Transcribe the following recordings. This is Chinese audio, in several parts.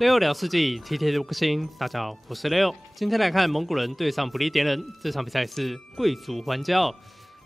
六聊世纪，T T 六颗星。大家好，我是六。今天来看蒙古人对上不列颠人，这场比赛是贵族环礁。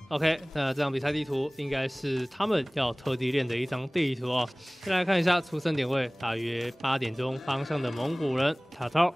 OK，那这场比赛地图应该是他们要特地练的一张地图哦。先来看一下出生点位，大约八点钟方向的蒙古人塔涛。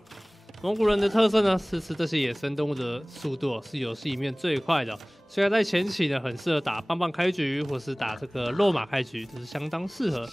蒙古人的特色呢是吃这些野生动物的速度是游戏里面最快的，虽然在前期呢很适合打棒棒开局，或是打这个肉马开局，都是相当适合。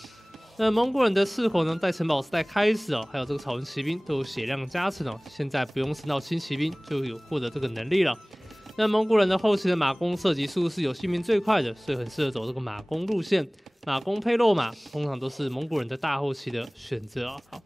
那蒙古人的斥候呢，在城堡时代开始哦，还有这个草原骑兵都有血量加成哦，现在不用升到轻骑兵就有获得这个能力了。那蒙古人的后期的马弓射击速度是有性命最快的，所以很适合走这个马弓路线。马弓配肉马，通常都是蒙古人的大后期的选择啊。好，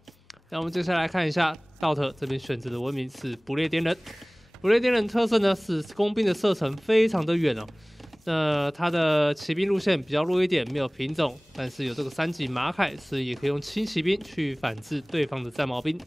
那我们接下来看一下道特这边选择的文明是不列颠人。不列颠人特色呢是工兵的射程非常的远哦。那它的骑兵路线比较弱一点，没有品种，但是有这个三级马凯，所以也可以用轻骑兵去反制对方的战矛兵。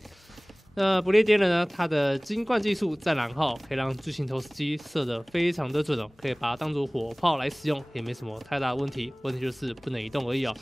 那不列颠人呢，他的金冠技术战狼号可以让巨型投石机射得非常的准哦，可以把它当做火炮来使用，也没什么太大问题。问题就是不能移动而已哦。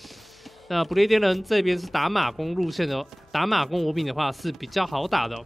那不列颠人这边是打马弓路线的，打马弓无兵的话是比较好打的。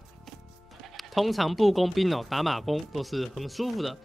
通常步弓兵哦打马弓都是很舒服的。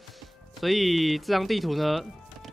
所以这张地图呢，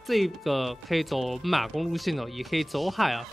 这个可以走马弓路线哦，也可以走海啊。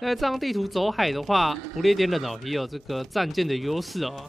那这张地图走海的话，不列颠人哦也有这个战舰的优势哦，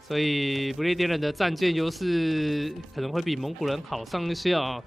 所以不列颠人的战舰优势可能会比蒙古人好上一些啊。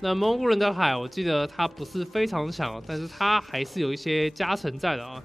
那蒙古人的海，我记得它不是非常强，但是它还是有一些加成在的啊。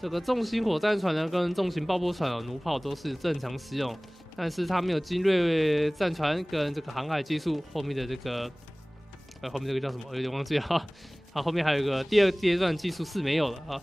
这个重型火战船呢，跟重型爆破船哦，弩炮都是正常使用。但是它没有精锐战船跟这个航海技术，后面的这个，呃，后面这个叫什么？有点忘记了。好，后面还有一个第二阶段技术是没有的啊。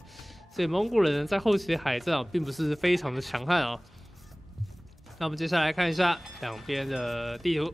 所以蒙古人在后期的海战啊，并不是非常的强悍啊。那我们接下来看一下两边的地图。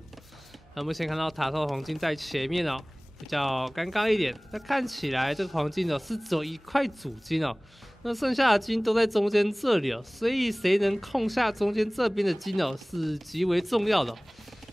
那我们先看到塔头黄金在前面哦，比较尴尬一点。那看起来这个黄金呢是只有一块主金哦。那剩下的金都在中间这里哦，所以谁能控下中间这边的金哦，是极为重要的。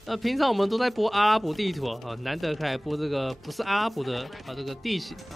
那平常我们都在播阿拉伯地图啊，难得可以播这个不是阿拉伯的啊这个地形啊。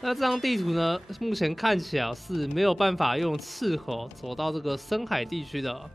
那这张地图呢，目前看起来是没有办法用赤河走到这个深海地区的。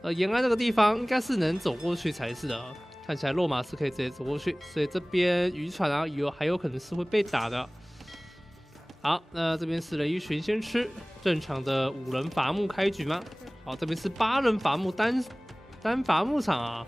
呃，沿岸这个地方应该是能走过去才是的，看起来落马是可以直接走过去，所以这边渔船啊有还有可能是会被打的。好，那这边是雷一群先吃正常的五人伐木开局吗？好，这边是八人伐木单单伐木场啊。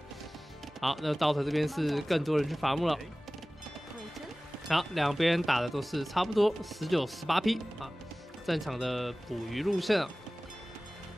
好，那到头这边是更多人去伐木了。好，两边打的都是差不多十九、十八批啊，正常的捕鱼路线啊。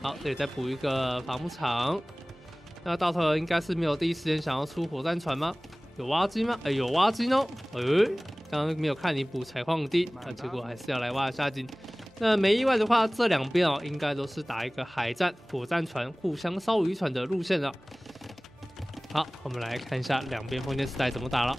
好，这里再补一个伐木场。那到头应该是没有第一时间想要出火战船吗？有挖金吗？哎，有挖金哦。哎。刚刚没有看你补采矿地，那结果还是要来挖下金。那没意外的话，这两边哦，应该都是打一个海战，火战船互相烧渔船的路线了。好，我们来看一下两边封建时代怎么打了。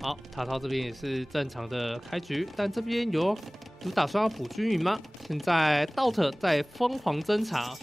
好，塔涛这边也是正常的开局，但这边有有打算要补均匀吗？现在 Dot 在疯狂侦查，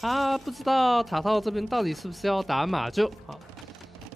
他不知道塔涛这边到底是不是要打马厩。好。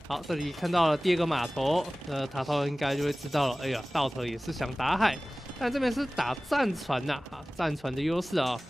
好，这里看到了第二个码头，那塔头应该就会知道了。哎呀，道头也是想打海，但这边是打战船呐，啊，战船的优势啊。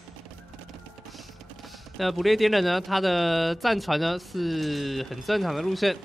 那不列颠人呢，他的战船呢是很正常的路线，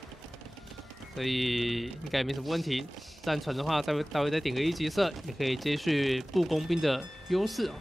所以应该没什么问题。战船的话，再待会再点个一级射，也可以接续步工兵的优势哦。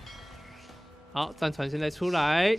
好，战船现在出来，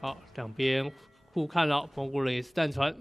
好，两边互看了，蒙古人也是战船。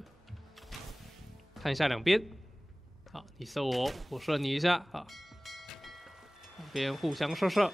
看一下两边，好，你射我，我射你一下，好，两边互相射射。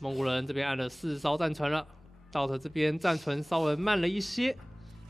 蒙古人这边按了四艘战船了，道特这边战船稍微慢了一些，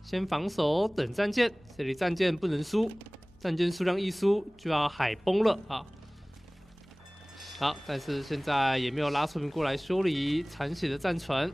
先防守等战舰，这里战舰不能输，战舰数量一输就要海崩了啊。好，但是现在也没有拉出兵过来修理残血的战船，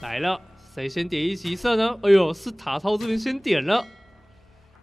来了，谁先点一级射呢？哎呦，是塔涛这边先点了。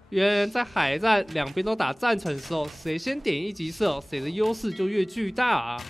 原来在海战两边都打战船的时候，谁先点一级射，谁的优势就越巨大啊！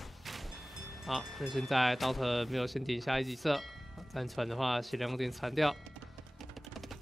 好，那现在刀特没有先点下一级射，战船的话血量有点残掉。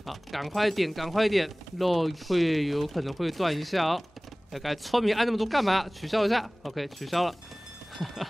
好，赶快点，赶快点，肉会有可能会断一下哦。大概村民按那么多干嘛？取消一下，OK，取消了。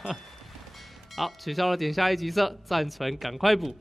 好，取消了点下一级色，战船赶快补。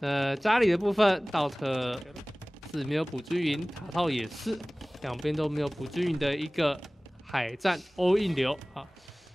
呃，家里的部分，道特是没有补均匀，塔套也是，两边都没有补均匀的一个海战 all in 流啊。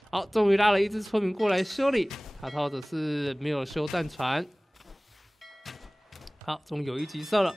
好，终于拉了一只村民过来修理，塔套则是没有修战船。好，终于有一级色了。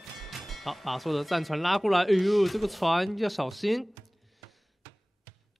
好，把所有的战船拉过来。哎呦，这个船要小心。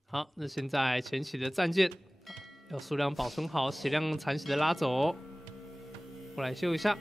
好，那现在前期的战舰要数量保存好，血量残血的拉走。过来修一下。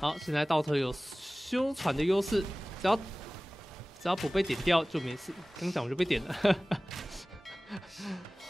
好，现在道特有修船的优势，只要只要不被点掉就没事。刚讲我就被点了。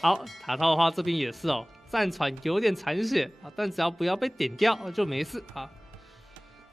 好，塔套的话这边也是哦，战船有点残血啊，但只要不要被点掉就没事啊。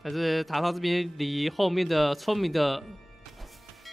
但是塔套这边离后面的村民的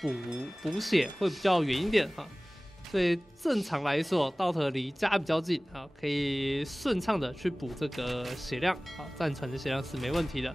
补补血会比较远一点啊，所以正常来说，道特离家比较近啊，可以顺畅的去补这个血量啊，战船的血量是没问题的。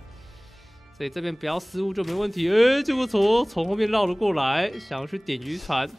所以这边不要失误就没问题。哎，结果从从后面绕了过来，想要去点渔船，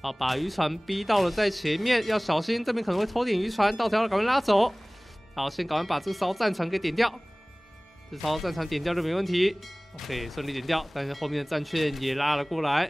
好，把渔船逼到了在前面，要小心这边可能会偷点渔船，到条要赶快拉走。好，先赶快把这艘战船给点掉，这艘战船点掉就没问题。OK，顺利点掉，但是后面的战券也拉了过来，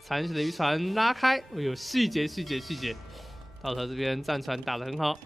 残血的渔船拉开。哎呦，细节细节细节，稻草这边战船打得很好。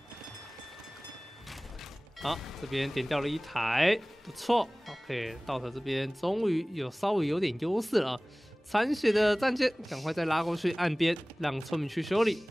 好，这边点掉了一台，不错。OK，道特这边终于有稍微有点优势了。残血的战舰，赶快再拉过去岸边，让村民去修理。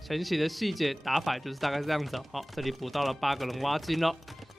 前期的细节打法就是大概是这样子。好，这里补到了八个人挖金了，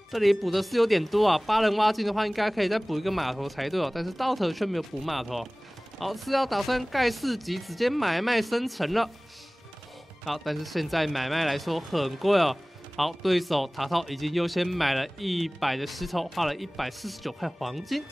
这里补的是有点多啊。八人挖金的话，应该可以再补一个码头才对哦。但是道特却没有补码头。好，是要打算盖四级直接买卖生成了。好，但是现在买卖来说很贵哦。好，对手塔套已经优先买了一百的石头，花了一百四十九块黄金。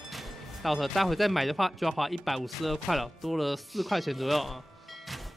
道特待会再买的话，就要花一百五十二块了，多了四块钱左右啊。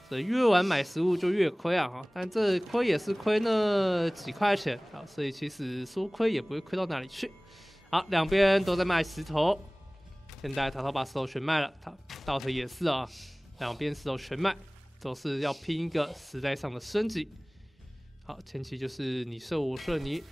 所以越晚买食物就越亏啊哈，但这亏也是亏那几块钱啊，所以其实说亏也不会亏到哪里去。好，两边都在卖石头，现在塔套把石头全卖了，他道特也是啊，两边石头全卖，都是要拼一个时代上的升级。好，前期就是你射我射你，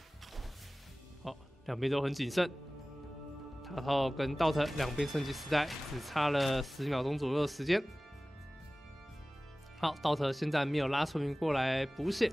好，两边都很谨慎。塔套跟道特两边升级时代只差了十秒钟左右的时间。好，道特现在没有拉村民过来补血。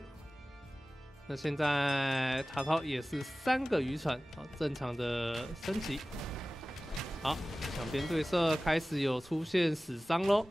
那现在塔套也是三个渔船，好，正常的升级。好，两边对射开始有出现死伤喽。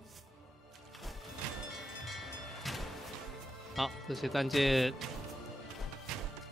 好，这些战舰，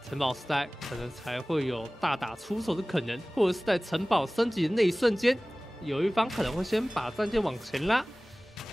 城堡时代可能才会有大打出手的可能，或者是在城堡升级的那一瞬间，有一方可能会先把战舰往前拉。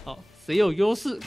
好，谁有优势，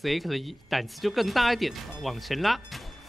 谁可能胆子就更大一点，往前拉。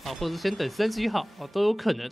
好，或者是先等升级好，哦，都有可能。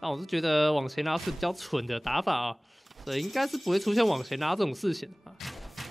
但我是觉得往前拉是比较蠢的打法啊，所以应该是不会出现往前拉这种事情啊。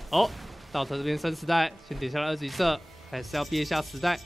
好，到他这边升时代，先点下了二级色，还是要憋一下时代。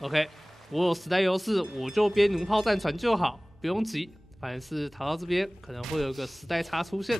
OK，我有时代优势，我就编弩炮战船就好，不用急。反正是逃到这边，可能会有个时代差出现。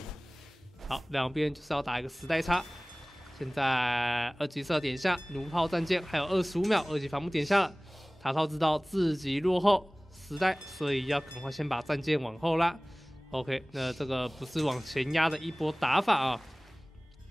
好，两边就是要打一个时代差。现在二级射点下弩炮战舰，还有二十五秒，二级防木点下了。塔套知道自己落后时代，所以要赶快先把战舰往后拉。OK，那这个不是往前压的一波打法啊。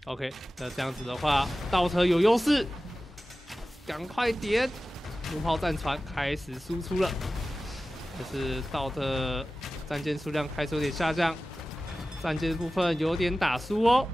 OK，那这样子的话，倒车有优势，赶快点。弩炮战船开始输出了，可是道的战舰数量开始有点下降，战舰部分有点打输哦。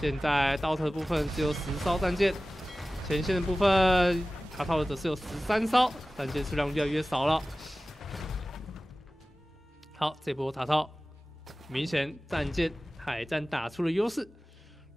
现在道特部分只有十艘战舰，前线的部分塔套的则是有十三艘，战舰数量越来越少了。好，这波塔套明显战舰海战打出了优势，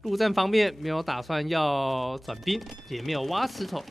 陆战方面没有打算要转兵，也没有挖石头。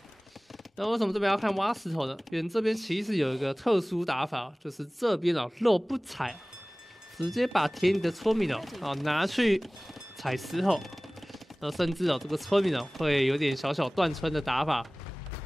那为什么这边要看挖石头呢？因为这边其实有一个特殊打法，就是这边啊肉不踩，直接把田里的村民哦啊拿去踩石头，那甚至哦这个村民哦会有点小小断村的打法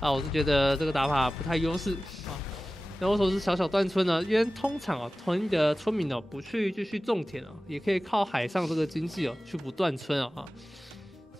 啊，我是觉得这个打法不太优势啊。那为什么是小小断村呢？因为通常哦屯里的村民哦不去继续种田哦，也可以靠海上这个经济哦去不断村啊。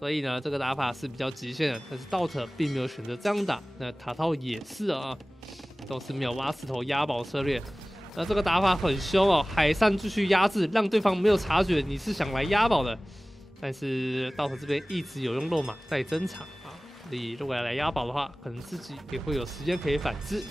所以呢，这个打法是比较极限的。但是 DOT 并没有选择这样打，那塔套也是啊，都是没有挖石头压宝策略。那这个打法很凶哦，海上继续压制，让对方没有察觉你是想来压宝的。但是 DOT 这边一直有用肉马在增场啊，所以如果要来压宝的话，可能自己也会有时间可以反制。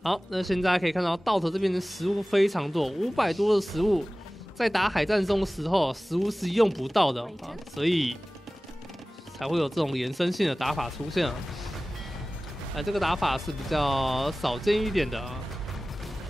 好，那现在可以看到道头这边的食物非常多，五百多的食物，在打海战中的时候，食物是用不到的啊，所以才会有这种延伸性的打法出现啊。哎，这个打法是比较少见一点的啊，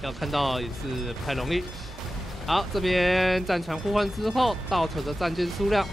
要看到也是不太容易。好，这边战船互换之后，道头的战舰数量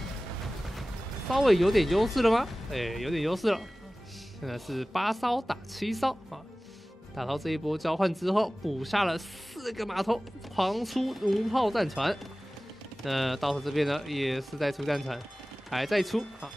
稍微有点优势了吗？哎，有点优势了，现在是八艘打七艘啊。打到这一波交换之后，补下了四个码头，狂出弩炮战船。那到头这边呢，也是在出战船，还在出啊。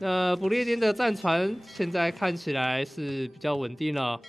那不列颠的战船现在看起来是比较稳定了，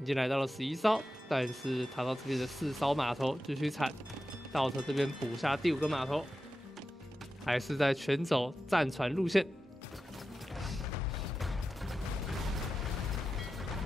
已经来到了十一艘，但是塔到这边的四艘码头继续产，到头这边补下第五个码头，还是在全走战船路线。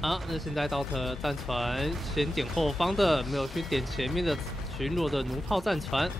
好，那现在到特战船先点后方的，没有去点前面的巡逻的弩炮战船，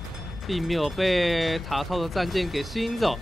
并没有被塔套的战舰给吸引走。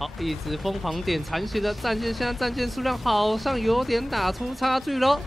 好，一直疯狂点残血的战舰，现在战舰数量好像有点打出差距喽。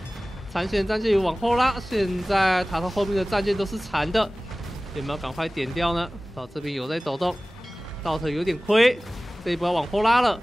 残血战舰也往后拉，现在塔套后面的战舰都是残的，有没有赶快点掉呢？到这边有在抖动，到特有点亏，这一波要往后拉了。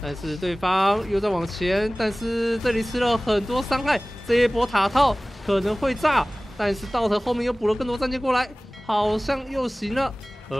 但是对方又在往前，但是这里吃了很多伤害，这一波塔套可能会炸，但是道特后面又补了更多战舰过来，好像又行了。哎，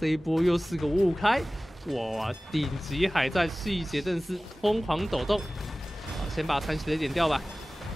这一波又是个五五开，哇，顶级海战细节真是疯狂抖动。好，先把残血的点掉吧。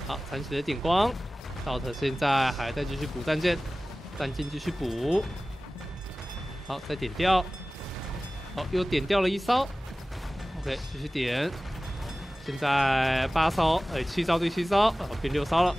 好，残血的点光，道特现在还在继续补战舰，战舰继续补。好，再点掉。好，又点掉了一艘。OK，继续点。现在八烧，哎，七烧对七烧，啊，变六烧了。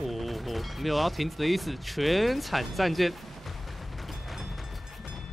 哦哦，没有要停止的意思，全产战舰。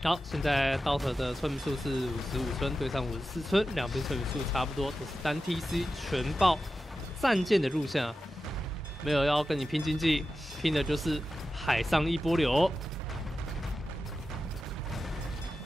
好，现在 DOT 的村民数是五十五村对上五十四村，两边村民数差不多，都是单 TC 全爆战舰的路线啊。没有要跟你拼经济，拼的就是海上一波流。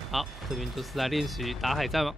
好，这边就是在练习打海战吗？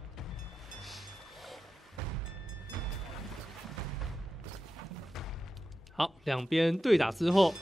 好，两边对打之后，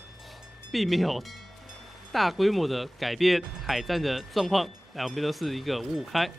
并没有大规模的改变海战的状况，两边都是一个五五开，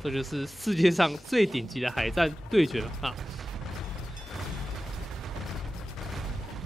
这就是世界上最顶级的海战对决了啊！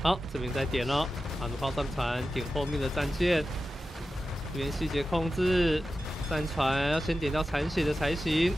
好，这边再点了，弩炮上船点后面的战舰，这边细节控制，战船要先点掉残血的才行。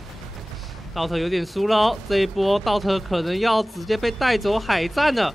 道特有点输了，这一波道特可能要直接被带走海战了。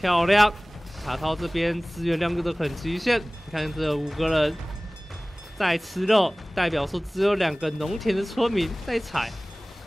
漂亮，卡涛这边资源量用的很极限。你看这五个人在吃肉，代表说只有两个农田的村民在采，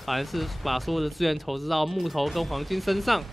反而是把所有的资源投资到木头跟黄金身上。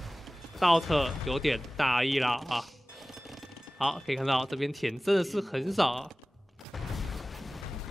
道特有点大意了啊！好，可以看到这边田真的是很少。啊。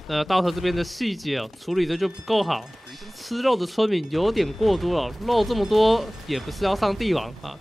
那道特这边的细节哦，处理的就不够好，吃肉的村民有点过多了，肉这么多也不是要上帝王啊。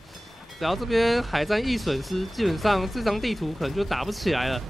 只要这边海战一损失，基本上这张地图可能就打不起来了，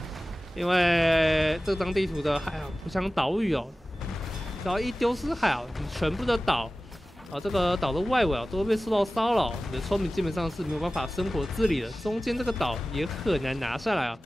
因为这张地图的海啊不像岛屿哦，只要一丢失海啊，你全部的岛啊，这个岛的外围啊都会被受到骚扰，你的村民基本上是没有办法生活自理的，中间这个岛也很难拿下来啊。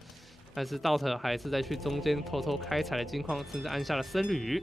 但是道特还是在去中间偷偷开采了金矿，甚至按下了僧侣。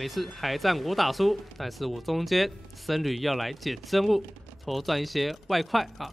没事，海战我打输，但是我中间僧侣要来捡生物，多赚一些外快啊！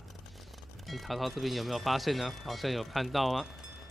看淘淘这边有没有发现呢？好像有看到吗？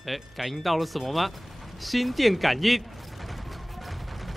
哎，感应到了什么吗？心电感应，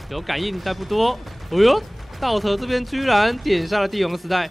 有感应但不多。哦呦，道特这边居然点下了帝王时代，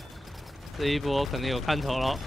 这一波可能有看头了。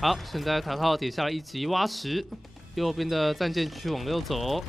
好，现在淘淘点下了一级挖石。右边的战舰去往右走，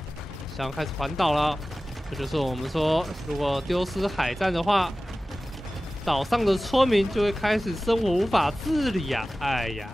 想要开始环岛了。这就是我们说，如果丢失海战的话，岛上的村民就会开始生活无法自理呀！哎呀，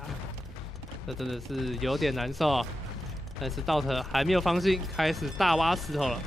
这真的是有点难受。啊。但是道特还没有放心，开始大挖石头了！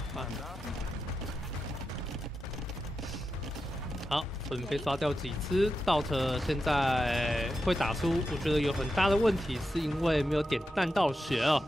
好，准备抓掉几只。道特现在会打出，我觉得有很大的问题，是因为没有点弹道血哦。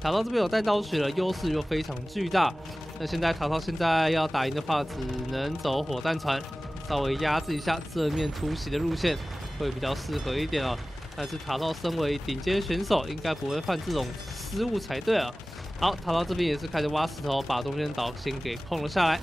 塔到这边有弹道血了，优势又非常巨大。那现在塔涛现在要打赢的话，只能走火弹船，稍微压制一下正面突袭的路线，会比较适合一点哦。但是塔涛身为顶尖选手，应该不会犯这种失误才对啊。好，塔涛这边也是开始挖石头，把中间岛先给控了下来。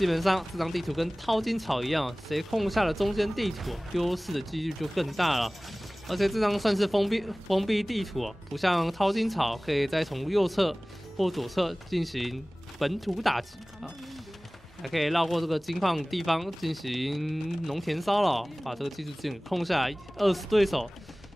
基本上这张地图跟淘金草一样，谁控下了中间地图，优势的几率就更大了。而且这张算是封闭封闭地图，不像淘金草可以再从右侧或左侧进行。本土打击啊，还可以绕过这个金矿地方进行农田骚扰，把这个技术点控下来，饿死对手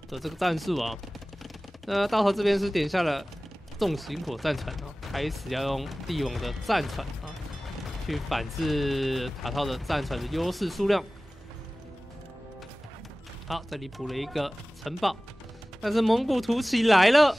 的这个战术啊。那道头这边是点下了重型火战船啊，开始要用帝王的战船啊，去反制塔套的战船的优势数量。好，这里补了一个城堡，但是蒙古突起来了，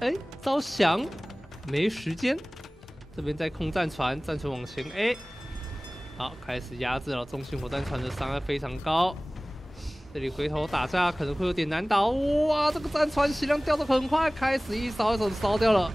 哎，招降。没时间，这边在空战船，战船往前 A，好，开始压制了重型火战船的伤害非常高。这里回头打架可能会有点难打，哇，这个战船血量掉的很快，开始一烧一烧烧掉了。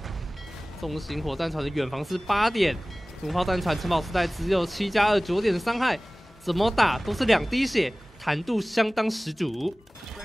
重型火战船的远防是八点，主炮战船城堡时代只有七加二九点的伤害，怎么打都是两滴血，坦度相当十足。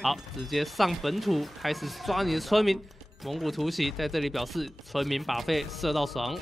好，直接上本土，开始抓你的村民。蒙古突袭在这里表示村民把费射到爽。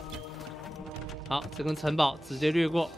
好，这根城堡直接掠过。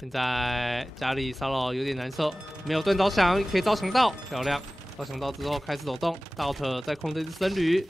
现在家里骚扰有点难受，没有盾着响，可以招强盗，漂亮。招强盗之后开始走动，道特在控制只僧侣，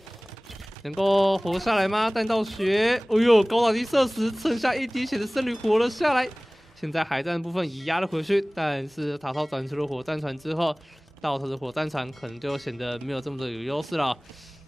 能够活下来吗？弹道学，哎呦，高打击射时，剩下一滴血的僧侣活了下来。现在海战部分已压了回去，但是塔套转出了火战船之后。道特的火战船可能就显得没有这么的有优势了。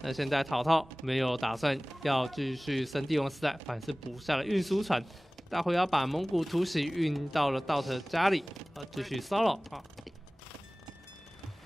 那现在淘淘没有打算要继续升帝王时代，反而是补下了运输船，待会要把蒙古突袭运到了道特家里，啊，继续骚扰啊。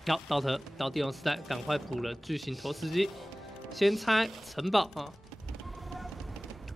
好，道特到帝王时代，赶快补了巨型投石机，先拆城堡啊。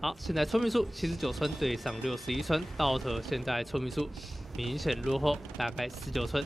好，现在村民数七十九村对上六十一村，道特现在村民数明显落后，大概十九村，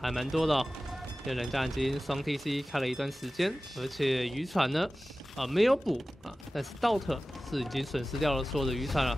还蛮多的。天人战机双 TC 开了一段时间，而且渔船呢，啊没有补啊，但是道特是已经损失掉了所有的渔船了。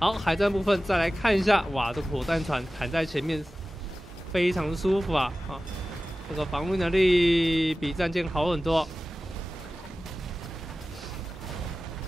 好，海战部分再来看一下，哇，这个火弹船弹在前面，非常舒服啊啊，这个防御能力比战舰好很多。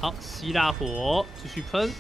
好，希腊火继续喷，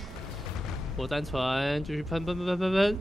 火战船继续喷喷喷喷喷喷。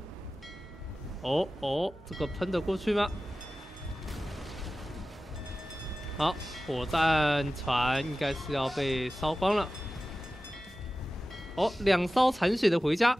哦哦，这个喷得过去吗？好，火战船应该是要被烧光了。哦，两艘残血的回家。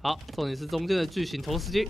好，重点是中间的巨型投石机，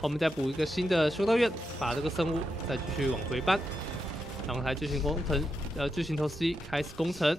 后面再补一个新的修道院，把这个生物再继续往回搬。两台巨型工程，呃，巨型投石机开始攻城。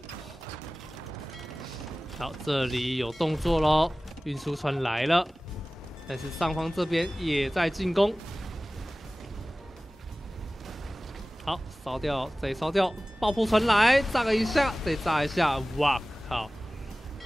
好，这里有动作喽，运输船来了，但是上方这边也在进攻。好，烧掉，再烧掉，爆破船来，炸一下，再炸一下，哇靠，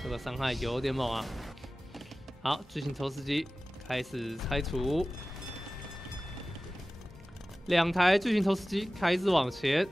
这个伤害有点猛啊！好，巨型投石机开始拆除，两台巨型投石机开始往前，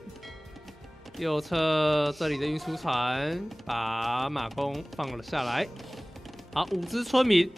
右侧这里的运输船把马弓放了下来，好，五只村民，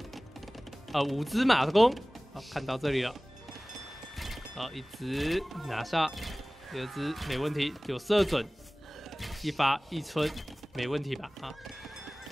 啊，五只马弓，好，看到这里了，好，一只拿下。第二只没问题，有射准，一发一村，没问题吧？啊，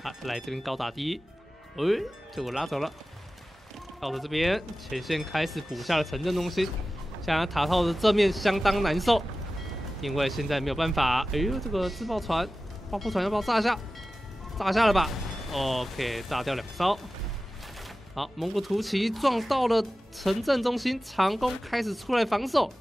好，来这边高打低，哎，就我拉走了。到了这边前线开始补下了城镇中心，现在塔套的正面相当难受，因为现在没有办法。哎呦，这个自爆船、爆破船要不要炸下？炸下了吧？OK，炸掉两艘。好，蒙古突骑撞到了城镇中心，长弓开始出来防守。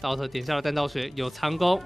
道特点下了弹道学，有长弓，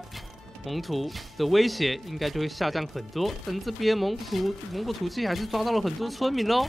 蒙图的威胁应该就会下降很多。但这边蒙古蒙古土气还是抓到了很多村民喽。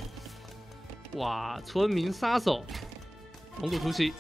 哇，村民杀手，蒙古突袭，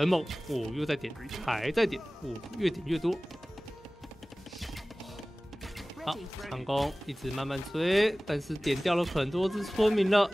很猛，哦，又在点，还在点，哦，越点越多。好，长弓一直慢慢追，但是点掉了很多只村民了。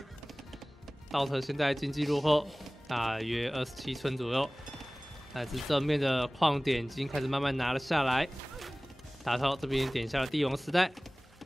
道特现在经济落后，大约二十七村左右，但是正面的矿点已经开始慢慢拿了下来。塔涛这边点下了帝王时代。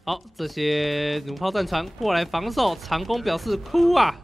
好，这些弩炮战船过来防守，长弓表示哭啊，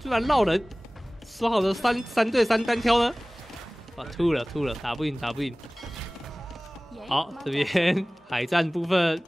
居然绕人，说好的三三对三单挑呢？啊，吐了吐了，打不赢打不赢。好，这边 海战部分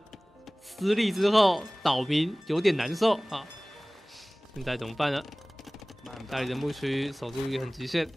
失利之后，岛民有点难受啊。现在怎么办呢？家里的牧区守住也很极限。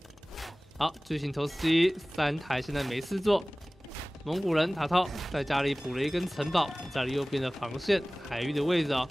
好，巨型投石机三台现在没事做。蒙古人塔套在家里补了一根城堡，家里右边的防线海域的位置哦。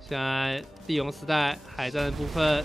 现在帝王时代海战的部分，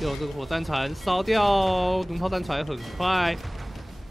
用这个火战船烧掉弩炮战船很快。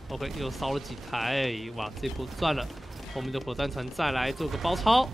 OK，又烧了几台，哇，这波赚了。后面的火战船再来做个包抄，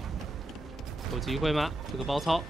有机会吗？这个包抄，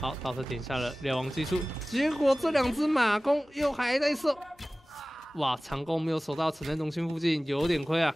好，到时点下了瞭望技术，结果这两只马弓又还在射，哇，长弓没有守到城镇中心附近，有点亏啊。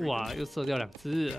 哇，又射掉两只。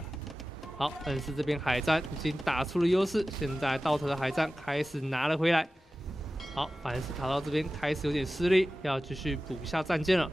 好，但是这边海战已经打出了优势，现在道特的海战开始拿了回来。好，反是塔到这边开始有点失利，要继续补一下战舰了。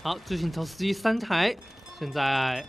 好，巨型投石机三台，现在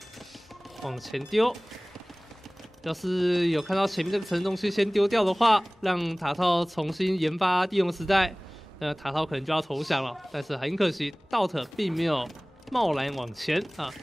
往前丢。要是有看到前面这个城东西先丢掉的话，让塔套重新研发地龙时代，那塔套可能就要投降了。但是很可惜，道特并没有贸然往前啊，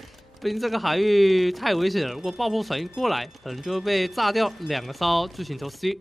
毕竟这个海域太危险了。如果爆破船一过来，可能就会被炸掉两个艘巨型投石机，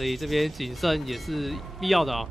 所以这边谨慎也是必要的啊。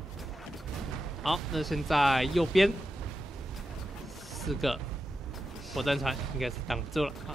好，那现在右边。四个火战船应该是挡不住了啊！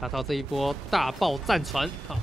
他到这一波大爆战船，好，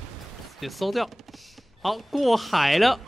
直接收掉。好，过海了，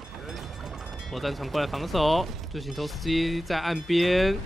火战船过来防守，巨型投石机在岸边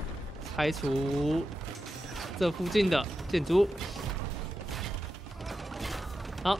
拆除这附近的建筑。好，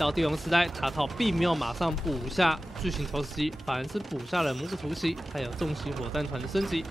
到帝王时代，塔套并没有马上补下巨型投石机，反而是补下了蒙古突袭，还有重型火战船的升级。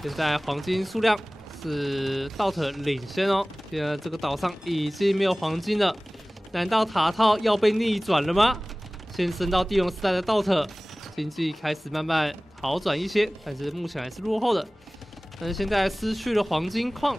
现在黄金数量是道特领先哦。现在这个岛上已经没有黄金了，难道塔套要被逆转了吗？先升到帝王时代的道特，经济开始慢慢好转一些，但是目前还是落后的。但是现在失去了黄金矿，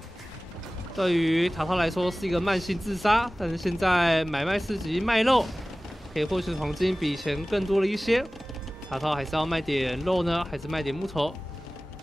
对于塔套来说是一个慢性自杀。但是现在买卖市集卖肉，可以获取黄金比以前更多了一些。塔套还是要卖点肉呢，还是卖点木头？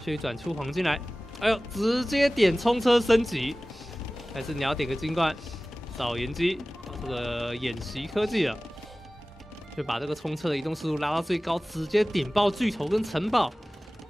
去转出黄金来，哎呦，直接点冲车升级，还是你要点个金冠扫岩机，这个演习科技了，就把这个冲车的移动速度拉到最高，直接顶爆巨头跟城堡，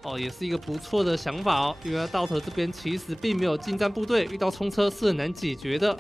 哦，也是一个不错的想法哦。因为道特这边其实并没有近战部队，遇到冲车是很难解决的。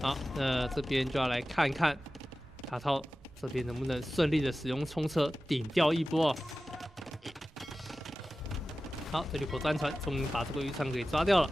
好，那这边就要来看一看卡涛这边能不能顺利的使用冲车顶掉一波。好，这里火战船终于把这个渔船给抓掉了。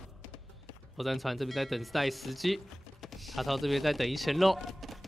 火战船这边在等待时机，卡涛这边在等一前肉，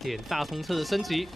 点大冲车的升级。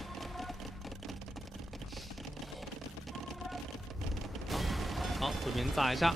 好，好，这边炸一下，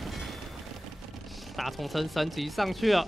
大冲车升级上去了。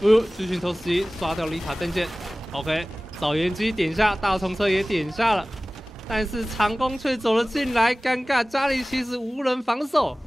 哦，巨型投石机刷掉了一塔战舰。OK，扫岩机点下，大冲车也点下了。但是长弓却走了进来，尴尬，家里其实无人防守。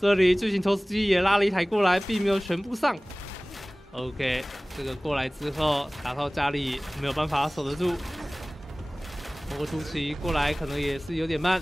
这里巨型投石机也拉了一台过来，并没有全部上。OK，这个过来之后，打到家里没有办法守得住。不过突骑过来可能也是有点慢。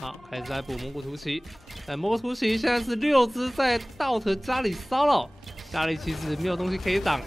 好，开始在补蒙古突袭。但蒙古突袭现在是六只在道特家里骚扰，家里其实没有东西可以挡。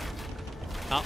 好，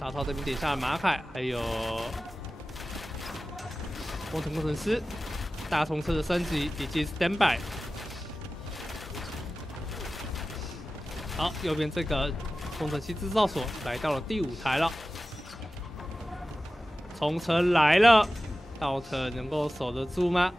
大炮这边点下马凯，还有。工程工程师，大冲车的升级以及 standby。好，右边这个工程器制造所来到了第五台了，冲车来了，道特能够守得住吗？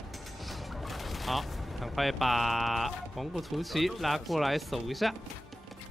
好，赶快把蒙古突骑拉过来守一下。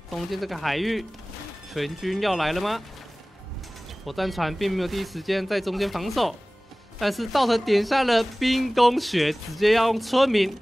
中间这个海域，全军要来了吗？火战船并没有第一时间在中间防守，但是道特点下了冰宫雪，直接要用村民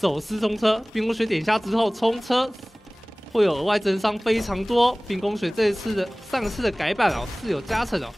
手撕冲车。冰宫雪点下之后冲车会有额外增伤非常多。冰宫雪这一次的上次的改版哦是有加成哦。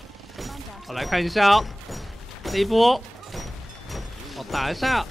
我来看一下哦，这一波，我打一下，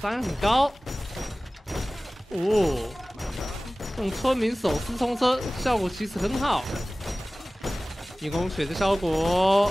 伤害很高，哦，用村民手撕冲车效果其实很好。冰宫雪的效果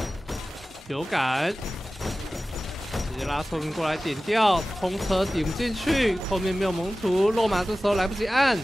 有感，直接拉村民过来点掉，冲车点不进去，后面没有蒙图，落马这时候来不及按，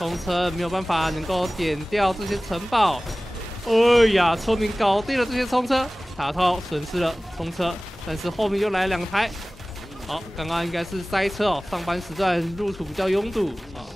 冲车没有办法能够点掉这些城堡。哎呀，村民搞定了这些冲车，塔套损失了冲车，但是后面又来两台。好，刚刚应该是塞车哦，上班时段路途比较拥堵啊，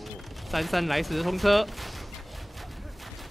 姗姗来迟的通车，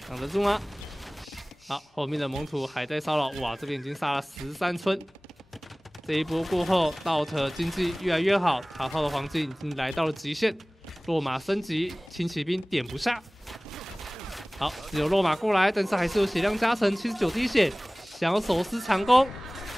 挡得住吗？好，后面的蒙土还在骚扰，哇，这边已经杀了十三村。这一波过后，道特经济越来越好，塔套的黄金已经来到了极限。落马升级，轻骑兵点不下。好，只有落马过来，但是还是有血量加成，七十九滴血，想要手撕长弓，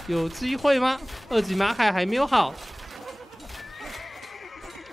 有机会吗？二级马海还没有好，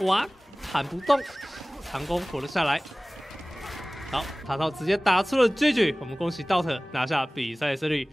哇，砍不动，长弓活了下来。好，塔套直接打出了 GG，我们恭喜道特拿下比赛胜利。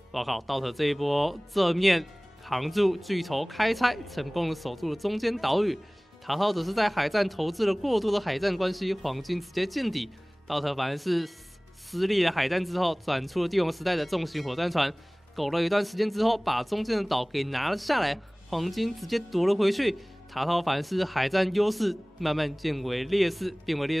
我靠，道特这一波正面扛住巨头开拆，成功的守住了中间岛屿。塔套则是在海战投掷了过多的海战关系，黄金直接见底。道特反而是失利了海战之后，转出了帝王时代的重型火战船，苟了一段时间之后，把中间的岛给拿了下来，黄金直接夺了回去。塔套凡是还占优势，慢慢变为劣势，变为劣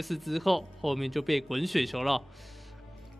势之后，后面就被滚雪球了。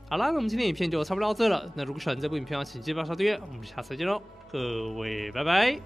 好啦，那我们今天影片就差不多到这了。那如果喜欢这部影片，请记得刷订阅。我们下次见喽，各位拜拜。